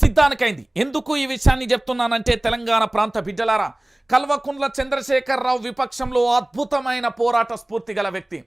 సిద్ధానికైంది. ఎందుకు ఈ విషయాన్ని చెప్తున్నానంటే తెలంగాణ ప్రాంత బిడ్డలారా కల్వకుండ్ల చంద్రశేఖరరావు విపక్షంలో అద్భుతమైన పోరాట స్ఫూర్తి గల వ్యక్తి.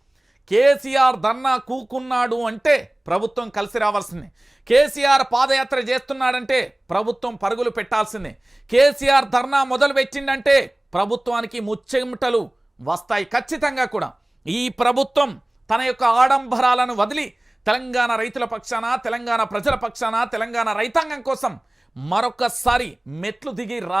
కేసీఆర్ ధర్నా కూకున్నాడు అంటే ప్రభుత్వం కలిసి రావాల్సిందే. కేసీఆర్ పాదయాత్ర చేస్తున్నాడంటే ప్రభుత్వం పరుగులు పెట్టాల్సిందే. కేసీఆర్ ధర్నా మొదలు పెట్టిండంటే ప్రభుత్వానికి ముచ్చెమటలు వస్తాయి ఖచ్చితంగా కూడా. ఈ ప్రభుత్వం తన యొక్క ఆడంబరాలను వదిలి తెలంగాణ రైతుల పక్షాన తెలంగాణ ప్రజల పక్షాన తెలంగాణ రైతాంగం కోసం మరొకసారి మెట్లు దిగి రా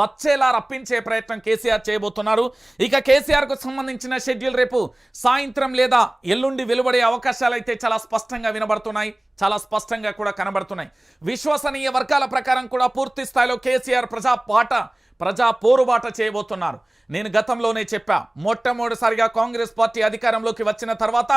వచ్చేలా రప్పించే ప్రయత్నం కేసీఆర్ చేయబోతున్నారు ఇక కేసీఆర్కు సంబంధించిన షెడ్యూల్ రేపు సాయంత్రం లేదా ఎల్లుండి వెలువడే అవకాశాలు అయితే చాలా స్పష్టంగా వినబడుతున్నాయి. చాలా స్పష్టంగా కూడా కనబడుతున్నాయి. విశ్వసనీయ వర్గాల ప్రకారం కూడా పూర్తి స్థాయిలో కేసీఆర్ ప్రజా పాట ప్రజా పోరుబాట చేయబోతున్నారు. నేను గతంలోనే చెప్పా మొట్టమొదటిసారిగా కాంగ్రెస్ పార్టీ అధికారంలోకి వచ్చిన తర్వాత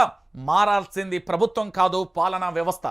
మారాల్సింది ప్రభుత్వం కాదు పాలనా వ్యవస్థ.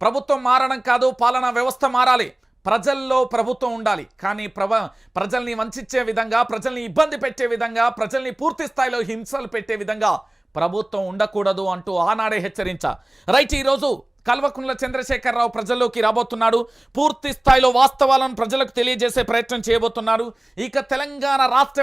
ప్రభుత్వం మారడం కాదు పాలనా వ్యవస్థ మారాలి. ప్రజల్లో ప్రభుత్వం ఉండాలి. కానీ ప్రవ ప్రజల్ని వంచే విధంగా ప్రజల్ని ఇబ్బంది పెట్టే విధంగా ప్రజల్ని పూర్తి స్థాయిలో హింసలు పెట్టే విధంగా ప్రభుత్వం ఉండకూడదు అంటూ ఆనాడే హెచ్చరించా. రైట్ ఈరోజు కల్వకుంట్ల చంద్రశేఖరరావు ప్రజల్లోకి రాబోతున్నాడు. పూర్తి స్థాయిలో వాస్తవాలను ప్రజలకు తెలియజేసే ప్రయత్నం చేయబోతున్నారు ఇక తెలంగాణ రాష్ట్ర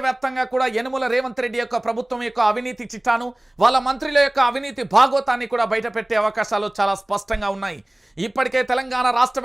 కూడా యనుమల రేవంత్ రెడ్డి యొక్క ప్రభుత్వం యొక్క అవినీతి చిట్టాను వాళ్ళ మంత్రుల యొక్క అవినీతి భాగోతాన్ని కూడా బయటపెట్టే అవకాశాలు చాలా స్పష్టంగా ఉన్నాయి. ఇప్పటికే తెలంగాణ రాష్ట్ర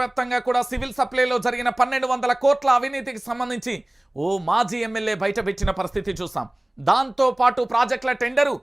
కూడా సివిల్ సప్లైలో జరిగిన పన్నెండు వందల కోట్ల అవినీతికి సంబంధించి ఓ మాజీ ఎమ్మెల్యే బయటపెట్టిన పరిస్థితి చూసాం. దాంతో పాటు ప్రాజెక్టుల టెండరు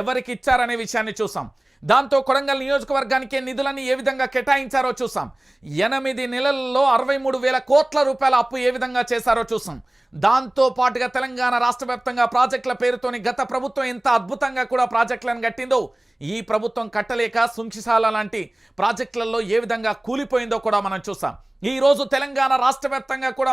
ఎవరికి ఇచ్చారనే విషయాన్ని చూసాం. దాంతో కొడంగల్ నియోజకవర్గానికి నిధులని ఏ విధంగా కేటాయించారో చూసాం. ఎనిమిది నెలల్లో అరవై మూడు వేల కోట్ల రూపాయల అప్పు ఏ విధంగా చేశారో చూసాం. దాంతో పాటుగా తెలంగాణ రాష్ట్ర వ్యాప్తంగా ప్రాజెక్టుల పేరుతోని గత ప్రభుత్వం ఎంత అద్భుతంగా కూడా ప్రాజెక్టులను కట్టిందో ఈ ప్రభుత్వం కట్టలేక సుంక్షిశాల లాంటి ప్రాజెక్టులలో ఏ విధంగా కూలిపోయిందో కూడా మనం చూసాం. ఈ రోజు తెలంగాణ రాష్ట్ర కూడా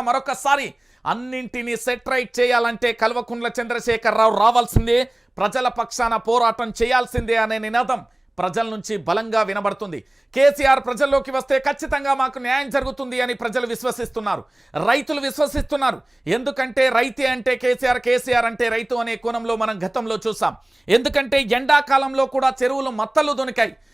మరొకసారి అన్నింటినీ సెట్రైట్ చేయాలంటే కల్వకుంట్ల చంద్రశేఖరరావు రావాల్సిందే ప్రజల పక్షాన పోరాటం చేయాల్సిందే అనే నినాదం ప్రజల నుంచి బలంగా వినబడుతుంది. కేసీఆర్ ప్రజల్లోకి వస్తే ఖచ్చితంగా మాకు న్యాయం జరుగుతుంది అని ప్రజలు విశ్వసిస్తున్నారు. రైతులు విశ్వసిస్తున్నారు. ఎందుకంటే రైతే అంటే కేసీఆర్ కేసీఆర్ అంటే రైతు అనే కోణంలో మనం గతంలో చూసాం. ఎందుకంటే ఎండాకాలంలో కూడా చెరువులు మత్తలు దొనికాయి.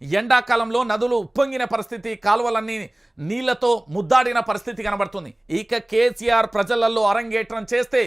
ఎండాకాలంలో నదులు ఉప్పొంగిన పరిస్థితి కాలువలన్నీ నీళ్ళతో ముద్దాడిన పరిస్థితి కనబడుతుంది. ఇక కేసీఆర్ ప్రజలలో అరంగేట్రం చేస్తే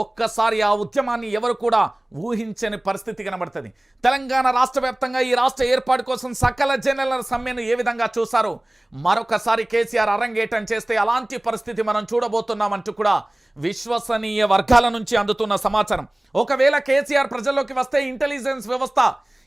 ఒక్కసారి ఆ ఉద్యమాన్ని ఎవరు కూడా ఊహించని పరిస్థితి కనబడుతుంది. తెలంగాణ రాష్ట్ర ఈ రాష్ట్ర ఏర్పాటు కోసం సకల జనరల్ సమ్మెను ఏ విధంగా చూశారో? మరొకసారి కేసీఆర్ అరంగేటం చేస్తే అలాంటి పరిస్థితి మనం చూడబోతున్నామంటూ కూడా విశ్వసనీయ వర్గాల నుంచి అందుతున్న సమాచారం. ఒకవేళ కేసీఆర్ ప్రజల్లోకి వస్తే ఇంటెలిజెన్స్ వ్యవస్థ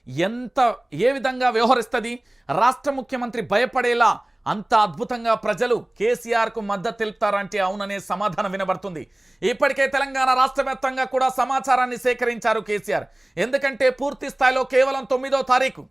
ఎంత ఏ విధంగా వ్యవహరిస్తుంది? రాష్ట్ర ముఖ్యమంత్రి భయపడేలా అంత అద్భుతంగా ప్రజలు కేసీఆర్కు మద్దతు తెలుపుతారంటే అవుననే సమాధానం వినబడుతుంది. ఇప్పటికే తెలంగాణ రాష్ట్ర కూడా సమాచారాన్ని సేకరించారు కేసీఆర్. ఎందుకంటే పూర్తి స్థాయిలో కేవలం తొమ్మిదో తారీఖు.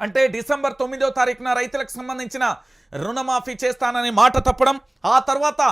అంటే డిసెంబర్ తొమ్మిదో తారీఖున రైతులకు సంబంధించిన రుణమాఫీ చేస్తానని మాట తప్పడం ఆ తర్వాత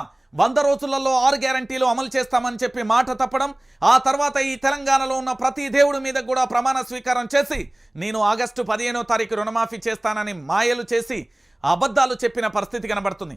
వంద రోజులలో ఆరు గ్యారంటీలు అమలు చేస్తామని చెప్పి మాట తప్పడం ఆ తర్వాత ఈ తెలంగాణలో ఉన్న ప్రతి దేవుడి మీద కూడా ప్రమాణ స్వీకారం చేసి నేను ఆగస్టు పదిహేనో తారీఖు రుణమాఫీ చేస్తానని మాయలు చేసి అబద్ధాలు చెప్పిన పరిస్థితి కనబడుతుంది.